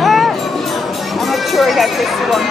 ah, I'm not sure I got this one.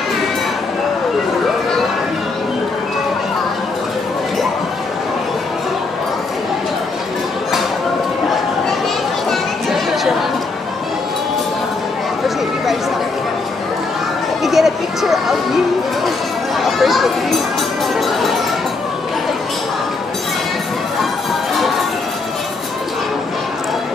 You get a picture of you, a first of you.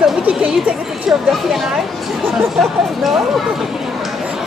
Duffy, can you take a picture of Duffy and I? no?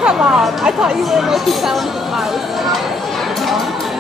Come on. I thought you were multi-talented mouse.